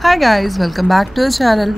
Hi guys welcome back to channel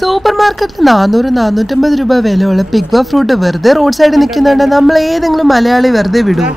super മാർക്കറ്റിൽ നാനൂറ് നാനൂറ്റമ്പത് രൂപ വിലയുള്ള പിഗ്വ ഫ്രൂട്ട് വെറുതെ റോഡ് സൈഡിൽ നിൽക്കുന്നുണ്ട് നമ്മൾ ഏതെങ്കിലും മലയാളി വെറുതെ വിടുമോ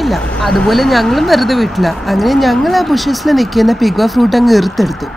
ഇല്ല അതുപോലെ ഞങ്ങളും വെറുതെ വിട്ടില്ല. അങ്ങനെ ഞങ്ങൾ ആ ബുഷസിൽ നിൽക്കുന്ന പിഗ്വ ഫ്രൂട്ട് അങ്ങ് എറുത്തെടുത്തു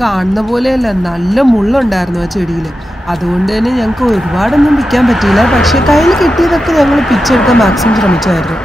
കാണുന്ന പോലെയല്ല നല്ല മുള്ളുണ്ടായിരുന്നു ആ ചെടിയിൽ അതുകൊണ്ട് തന്നെ ഞങ്ങൾക്ക് ഒരുപാടൊന്നും വിൽക്കാൻ പറ്റിയില്ല. പക്ഷെ കയ്യിൽ കിട്ടിയതൊക്കെ ഞങ്ങൾ പിച്ചെടുക്കാൻ മാക്സിമം ശ്രമിച്ചായിരുന്നു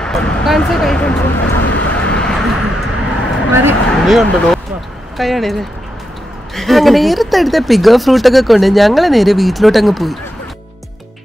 കൈയാണിത് അങ്ങനെ ഈർത്തടുത്ത ഫ്രൂട്ട് ഫ്രൂട്ടൊക്കെ കൊണ്ട് ഞങ്ങൾ നേരെ വീട്ടിലോട്ടങ്ങ് പോയി.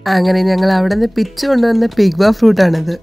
അങ്ങനെ ഞങ്ങൾ അവിടെ നിന്ന് പിച്ച് കൊണ്ടുവന്ന പിഗ്വ ഫ്രൂട്ടാണിത്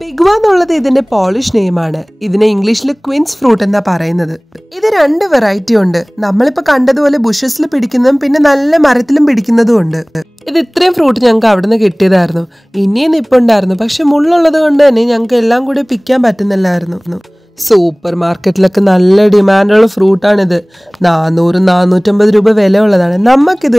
പിഗ്വ എന്നുള്ളത് ഇതിന്റെ പോളിഷ് നെയിമാണ്. ഇതിനെ ഇംഗ്ലീഷിൽ ക്വിൻസ് ഫ്രൂട്ട് എന്നാ പറയുന്നത്. ഇത് രണ്ട് വെറൈറ്റി ഉണ്ട്. നമ്മളിപ്പോ കണ്ടതുപോലെ ബുഷസിൽ പിടിക്കുന്നതും പിന്നെ നല്ല മരത്തിലും പിടിക്കുന്നതും ഉണ്ട്. ഇത് ഇത്രയും ഫ്രൂട്ട് ഞങ്ങൾക്ക് അവിടെ നിന്ന് കിട്ടിയതായിരുന്നു. ഇനിയും നിപ്പുണ്ടായിരുന്നു പക്ഷെ മുള്ളുള്ളത് കൊണ്ട് തന്നെ ഞങ്ങൾക്ക് എല്ലാം കൂടി പിക്കാൻ പറ്റുന്നില്ലായിരുന്നു. സൂപ്പർ മാർക്കറ്റിലൊക്കെ നല്ല ഡിമാൻഡുള്ള ഫ്രൂട്ടാണിത് നാനൂറ് നാനൂറ്റമ്പത് രൂപ വില ഉള്ളതാണ് നമുക്കിത്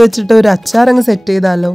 വെച്ചിട്ട് ഒരു അച്ചാർ അങ്ങ് സെറ്റ് ചെയ്താലോ?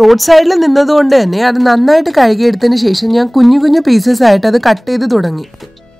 റോഡ് സൈഡിൽ നിന്നതുകൊണ്ട് തന്നെ അത് നന്നായിട്ട് കഴുകിയെടുത്തതിന് ശേഷം ഞാൻ കുഞ്ഞു കുഞ്ഞു പീസസ് ആയിട്ട് അത് കട്ട് ചെയ്ത് തുടങ്ങി.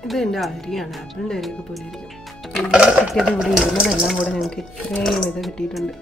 ഇത് എന്റെ അരിയാണ്. ആപ്പിളിന്റെ അരിയൊക്കെ പോലെ ഇരിക്കും കിട്ടിയത് ഇവിടെ ഇരുന്നതെല്ലാം കൂടെ ഞങ്ങൾക്ക് ഇത്രയും ഇത് കിട്ടിയിട്ടുണ്ട്.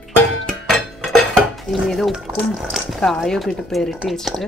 ഇനി ഇത് ഉപ്പും കായൊക്കെ ഇട്ട് പെരട്ടി വെച്ചിട്ട്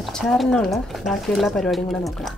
അച്ചാറിനുള്ള ബാക്കിയുള്ള പരിപാടിയും കൂടെ നോക്കണം.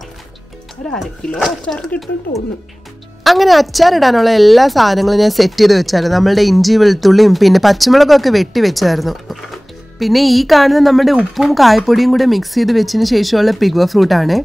ഒരു അര കിലോ അച്ചാർ കിട്ടും തോന്നുന്നു. അങ്ങനെ അച്ചാറിടാനുള്ള എല്ലാ സാധനങ്ങളും ഞാൻ സെറ്റ് ചെയ്ത് വെച്ചായിരുന്നു. നമ്മളുടെ ഇഞ്ചി വെളുത്തുള്ളിയും പിന്നെ പച്ചമുളകൊക്കെ വെട്ടി വെച്ചായിരുന്നു. പിന്നെ ഈ കാണുന്ന നമ്മുടെ ഉപ്പും കായപ്പൊടിയും കൂടെ മിക്സ് ചെയ്ത് വെച്ചതിന് ശേഷമുള്ള പിഗ്വ ഫ്രൂട്ടാണ്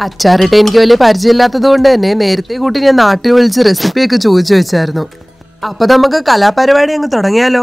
അച്ചാറിട്ട് എനിക്ക് വലിയ പരിചയമില്ലാത്തത് കൊണ്ട് തന്നെ നേരത്തെ കൂട്ടി ഞാൻ നാട്ടിൽ വിളിച്ച് റെസിപ്പിയൊക്കെ ചോദിച്ചു വെച്ചായിരുന്നു. അപ്പോൾ നമുക്ക് കലാപരിപാടി അങ്ങ് തുടങ്ങിയാലോ?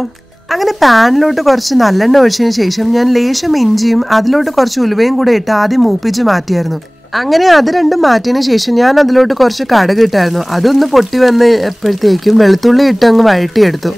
അങ്ങനെ പാനിലോട്ട് കുറച്ച് നല്ലെണ്ണ ഒഴിച്ചതിന് ശേഷം ഞാൻ ലേശം ഇഞ്ചിയും അതിലോട്ട് കുറച്ച് ഉലുവയും കൂടെ ഇട്ട് ആദ്യം മൂപ്പിച്ച് മാറ്റിയായിരുന്നു. അങ്ങനെ അത് രണ്ടും മാറ്റിയതിന് ശേഷം ഞാൻ അതിലോട്ട് കുറച്ച് കടുക് ഇട്ടായിരുന്നു. അതൊന്ന് പൊട്ടി വന്നപ്പോഴത്തേക്കും വെളുത്തുള്ളി ഇട്ട് അങ്ങ് വഴട്ടിയെടുത്തു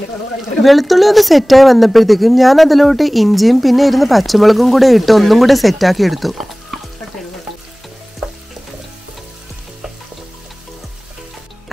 വെളുത്തുള്ളി ഒന്ന് സെറ്റായി വന്നപ്പോഴത്തേക്കും ഞാൻ അതിലോട്ട് ഇഞ്ചിയും പിന്നെ ഇരുന്ന് പച്ചമുളകും കൂടെ ഇട്ട് ഒന്നും കൂടെ സെറ്റാക്കി എടുത്തു.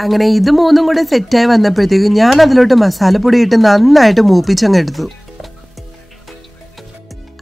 അങ്ങനെ ഇത് മൂന്നും കൂടെ സെറ്റായി വന്നപ്പോഴത്തേക്കും ഞാൻ അതിലോട്ട് മസാലപ്പൊടി ഇട്ട് നന്നായിട്ട് മൂപ്പിച്ചങ്ങ് എടുത്തു.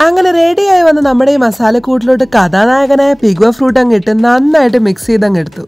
അങ്ങനെ റെഡിയായി വന്ന നമ്മുടെ ഈ മസാലക്കൂട്ടിലോട്ട് കഥാനായകനായ പിഗ്വ ഫ്രൂട്ട് അങ്ങ് ഇട്ട് നന്നായിട്ട് മിക്സ് ചെയ്ത് അങ്ങ് എടുത്തു.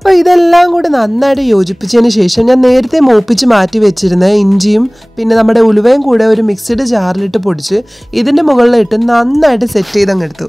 അപ്പോൾ ഇതെല്ലാം കൂടി നന്നായിട്ട് യോജിപ്പിച്ചതിന് ശേഷം ഞാൻ നേരത്തെ മൂപ്പിച്ച് മാറ്റി വെച്ചിരുന്ന ഇഞ്ചിയും പിന്നെ നമ്മുടെ ഉലുവയും കൂടെ ഒരു മിക്സിഡ് ജാറിലിട്ട് പൊടിച്ച് ഇതിന്റെ മുകളിലിട്ട് നന്നായിട്ട് സെറ്റ് ചെയ്തങ്ങെടുത്തു.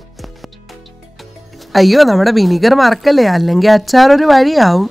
അയ്യോ നമ്മുടെ വിനീഗർ മറക്കല്ലേ? അല്ലെങ്കിൽ അച്ചാർ ഒരു വഴിയാവും.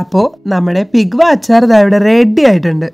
അപ്പോൾ നമ്മുടെ പിഗ്വ അച്ചാർ ഇതാ ഇവിടെ റെഡി ആയിട്ടുണ്ട്.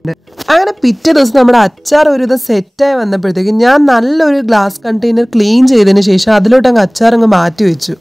അങ്ങനെ പിറ്റേ ദിവസം നമ്മുടെ അച്ചാർ ഒരു ഇത് സെറ്റായി വന്നപ്പോഴത്തേക്കും ഞാൻ നല്ലൊരു ഗ്ലാസ് കണ്ടെയ്നർ ക്ലീൻ ചെയ്തതിന് ശേഷം അതിലോട്ട് അങ്ങ് അച്ചാർ അങ്ങ് മാറ്റി വെച്ചു.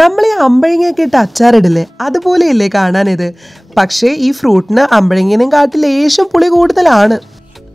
നമ്മൾ ഈ അമ്പഴങ്ങയൊക്കെ ഇട്ട് അച്ചാറിടില്ലേ? അതുപോലെയല്ലേ കാണാനിത്. പക്ഷേ ഈ ഫ്രൂട്ടിന് അമ്പഴങ്ങിനും കാട്ടിൽ ലേശം പുളി കൂടുതലാണ്.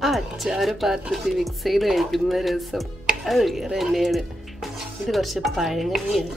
ആ അച്ചാറ് പാത്രത്തിൽ മിക്സ് ചെയ്ത് കഴിക്കുന്ന രസം. അത് വേറെ തന്നെയാണ്. ഇത് കുറച്ച് പഴങ്ങനിയാണ്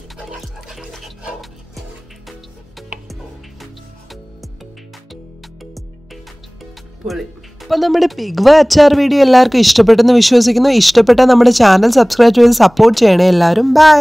പൊളി. അപ്പം നമ്മുടെ പിഗ്വ അച്ചാർ വീഡിയോ എല്ലാവർക്കും ഇഷ്ടപ്പെട്ടെന്ന് വിശ്വസിക്കുന്നു. ഇഷ്ടപ്പെട്ട നമ്മുടെ ചാനൽ സബ്സ്ക്രൈബ് ചെയ്ത് സപ്പോർട്ട് ചെയ്യണേ എല്ലാവരും. ബൈ